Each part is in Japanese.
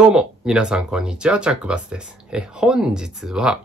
どうも、皆さんこんにちは、チャックバスです。え本日は、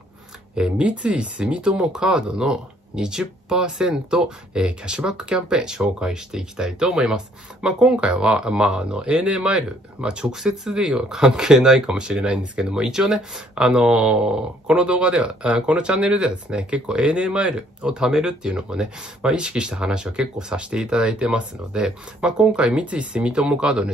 え三井住友カードの20%、え、キャッシュバックキャンペーン紹介していきたいと思います。まあ、今回は、まあ、あの、ANA マイル、まあ、直接では関係ないかもしれないんですけども、一応ね、あのー、この動画では、このチャンネルではですね、結構 ANA マイルを貯めるっていうのもね、まあ、意識した話を結構させていただいてますので、まあ、今回三井住友カードの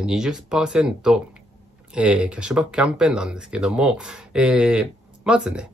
20%、えー、キャッシュバックキャンペーンなんですけども、えー、まずね、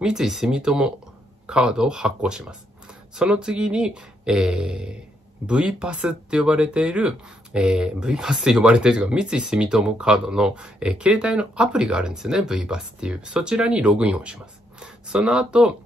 三井住友カードを発行します。その次に、えー、V パスって呼ばれている、えー、V パスって呼ばれているというか、三井住友カードの、えー、携帯のアプリがあるんですよね。V パスっていう。そちらにログインをします。その後、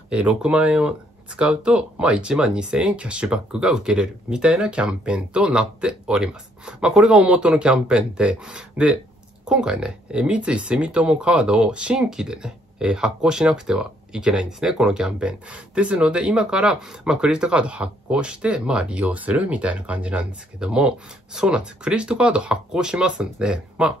えー、6万円を使うと、まあ1万2000円キャッシュバックが受けれるみたいなキャンペーンとなっております。まあこれが元のキャンペーンで、で、今回ね、三井住友カードを新規でね、発行しなくてはいけないんですね、このキャンペーン。ですので、今から、まあ、クレジットカード発行して、まあ、利用するみたいな感じなんですけども、そうなんです。クレジットカード発行しますんで、ま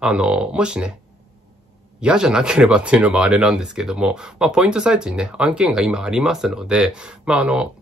あ、あの、もしね、嫌じゃなければっていうのもあれなんですけども、まあ、ポイントサイトにね、案件が今ありますので、まあ、あの、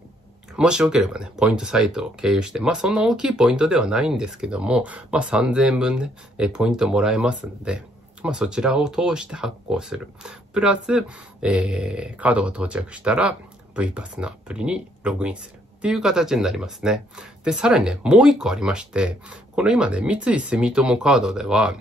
もしよければね、ポイントサイトを経由して、まあそんな大きいポイントではないんですけども、まあ3000円分ね、えポイントもらえますんで、まあそちらを通して発行する。プラス、えー、カードが到着したら VPass のアプリにログインする。っていう形になりますね。で、さらにね、もう一個ありまして、この今ね、三井住友カードでは、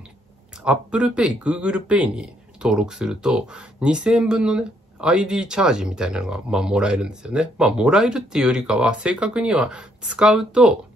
Apple Pay、Google Pay に登録すると、2000円分のね、ID チャージみたいなのが、まあ、もらえるんですよね。まあ、もらえるっていうよりかは、正確には使うと、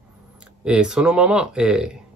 えー、そのまま、えー、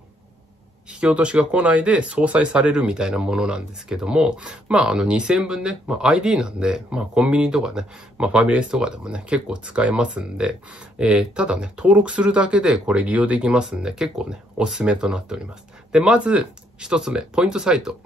引き落としが来ないで相殺されるみたいなものなんですけども、まあ、あの2000分ね、まあ、ID なんで、まあ、コンビニとかね、まあ、ファミレスとかでもね、結構使えますんで、えー、ただね、登録するだけでこれ利用できますんで、結構ね、おすすめとなっております。で、まず、一つ目、ポイントサイト。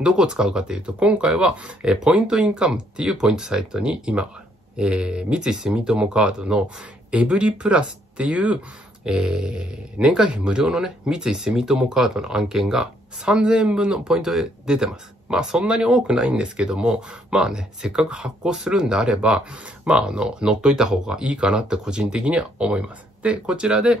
どこを使うかというと、今回は、えー、ポイントインカムっていうポイントサイトに今、えー、三井住友カードのエブリプラスっていう、えー、年会費無料のね、三井住友カードの案件が3000円分のポイントで出てます。まあそんなに多くないんですけども、まあね、せっかく発行するんであれば、まああの、乗っといた方がいいかなって個人的には思います。で、こちらで、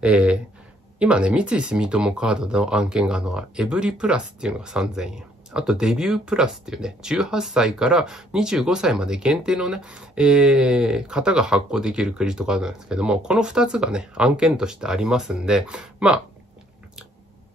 えー、今ね、三井住友カードの案件があるのは、エブリプラスっていうのが3000円。あとデビュープラスっていうね、18歳から25歳まで限定のね、えー、方が発行できるクレジットカードなんですけども、この2つがね、案件としてありますんで、まあ、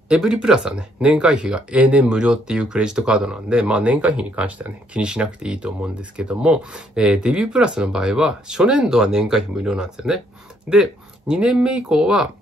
エブリプラスはね、年会費が永年無料っていうクレジットカードなんで、まあ年会費に関してはね、気にしなくていいと思うんですけども、えー、デビュープラスの場合は、初年度は年会費無料なんですよね。で、2年目以降は、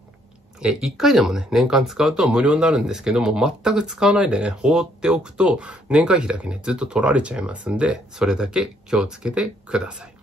え、1回でもね、年間使うと無料になるんですけども、全く使わないでね、放っておくと、年会費だけね、ずっと取られちゃいますんで、それだけ気をつけてください。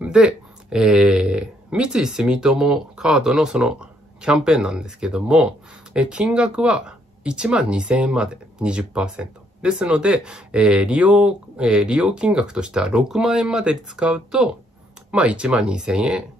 で、えー、三井住友カードのそのキャンペーンなんですけども、え、金額は1万2000円まで20%。ですので、えー、利用、えー、利用金額としては6万円まで使うと、まあ1万2000円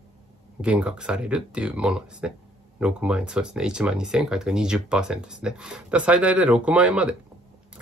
減額されるっていうものですね。6万円、そうですね。1万2000円買いとか20%ですね。最大で6万円まで。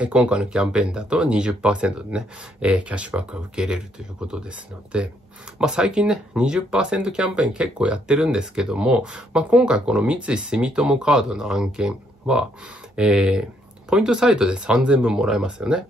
今回のキャンペーンだと20%でね、えー、キャッシュバックが受けれるということですので、まあ最近ね、20%キャンペーン結構やってるんですけども、まあ今回この三井住友カードの案件は、えー、ポイントサイトで3000分もらえますよね。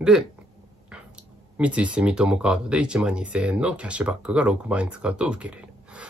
で、三井住友カードで1万2000円のキャッシュバックが6万円使うと受けれる。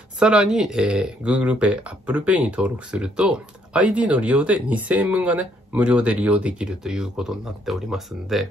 さらに、えー、Google Pay、Apple Pay に登録すると、ID の利用で2000円分がね、無料で利用できるということになっておりますんで、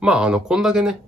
まあ、あの、こんだけね、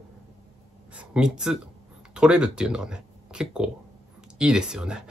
3つ取れるっていうのはね、結構いいですよね。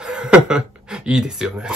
いいですよね。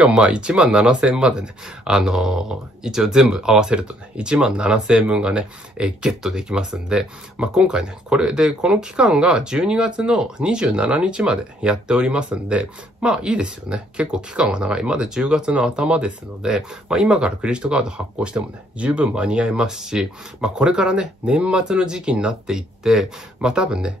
かもまあ1万7000円までね、あのー、一応全部合わせるとね、1万7000円分がね、えー、ゲットできますんで、まあ今回ね、これで、この期間が12月の27日までやっておりますんで、まあいいですよね。結構期間が長い。まだ10月の頭ですので、まあ今からクレジットカード発行してもね、十分間に合いますし、まあこれからね、年末の時期になっていって、まあ多分ね、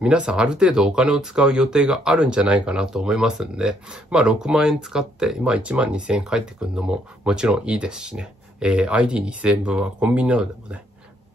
皆さんある程度お金を使う予定があるんじゃないかなと思いますんで、まあ6万円使って、まあ1万2000円返ってくるのももちろんいいですしね。えー、ID2000 円分はコンビニなどでもね、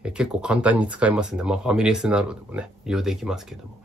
えー、結構簡単に使えますんで、まあファミレスなどでもね、利用できますけども。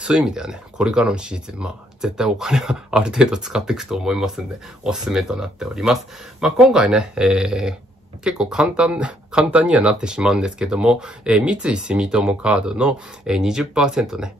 そういう意味ではね、これからのシーズン、まあ、絶対お金はある程度使っていくと思いますんで、おすすめとなっております。まあ、今回ね、えー、結構簡単、簡単にはなってしまうんですけども、えー、三井住友カードの、え、20%ね、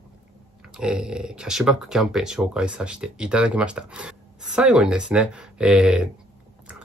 えー、キャッシュバックキャンペーン紹介させていただきました。最後にですね、えー、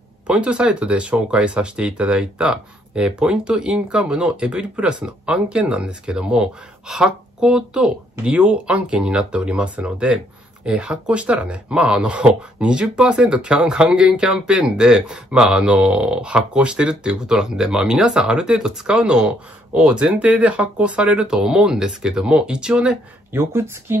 ポイントサイトで紹介させていただいた、えー、ポイントインカムのエブリプラスの案件なんですけども、発行と利用案件になっておりますので、えー、発行したらね、まあ、あの、20%キャン、還元キャンペーンで、まあ、あの、発行してるっていうことなんで、まあ、皆さんある程度使うのを前提で発行されると思うんですけども、一応ね、翌月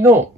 の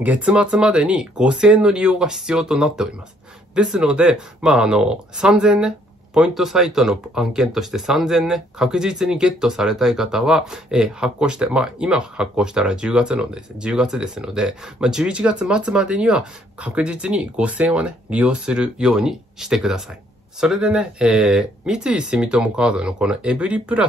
月末までに5000円の利用が必要となっております。ですので、まあ、あの、3000ね、ポイントサイトの案件として3000ね、確実にゲットされたい方は、えー、発行して、まあ、今発行したら10月のです、10月ですので、まあ、11月末までには確実に5000はね、利用するようにしてください。それでね、えー、三井住友カードのこのエブリプラ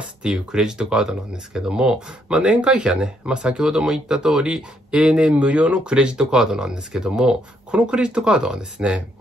スっていうクレジットカードなんですけども、まあ、年会費はね、まあ、先ほども言った通り、永年無料のクレジットカードなんですけども、このクレジットカードはですね、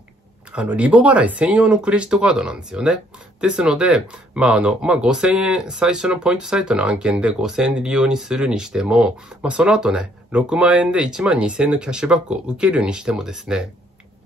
あの、リボ払い専用のクレジットカードなんですよね。ですので、まあ、あの、まあ、5000円、最初のポイントサイトの案件で5000円で利用にするにしても、まあ、その後ね、6万円で1万2000円のキャッシュバックを受けるにしてもですね、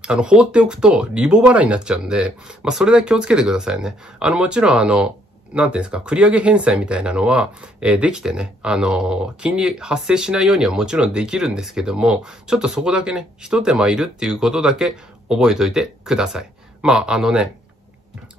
あの、放っておくと、リボ払いになっちゃうんで、まあ、それだけ気をつけてくださいね。あの、もちろん、あの、なんていうんですか、繰り上げ返済みたいなのは、えー、できてね、あのー、金利発生しないようにはもちろんできるんですけども、ちょっとそこだけね、一手間いるっていうことだけ覚えておいてください。まあ、あのね、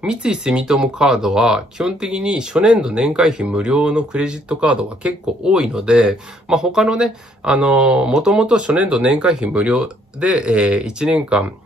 三井住友カードは基本的に初年度年会費無料のクレジットカードが結構多いので、まあ他のね、あのもともと初年度年会費無料で、えー、1年間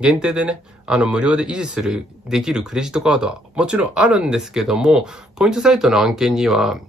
限定でね、あの無料で維持する、できるクレジットカードはもちろんあるんですけども、ポイントサイトの案件には、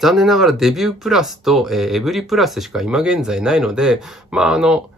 残念ながらデビュープラスと、えー、エブリプラスしか今現在ないので、まああの、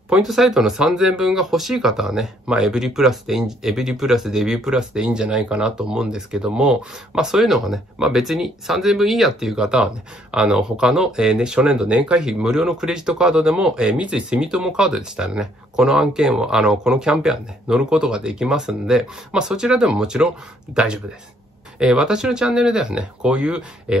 ポイントサイトの3000分が欲しい方はね、まあ、エブリプラスでいい、エブリプラス、デビュープラスでいいんじゃないかなと思うんですけども、まあ、そういうのがね、まあ、別に3000分いいやっていう方はね、あの、他の、えー、ね、初年度年会費無料のクレジットカードでも、えー、三井住友カードでしたらね、この案件を、あの、このキャンペーンね、乗ることができますんで、まあ、そちらでももちろん大丈夫です。え、私のチャンネルではね、こういう、え、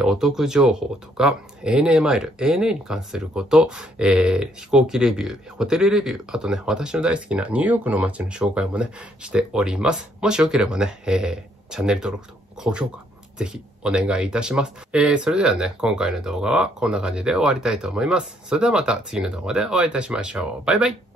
お得情報とか、ANA マイル、ANA に関すること、えー、飛行機レビュー、ホテルレビュー、あとね、私の大好きなニューヨークの街の紹介もね、しております。もしよければね、えー、チャンネル登録と高評価、ぜひお願いいたします。えー、それではね、今回の動画はこんな感じで終わりたいと思います。それではまた次の動画でお会いいたしましょう。バイバイ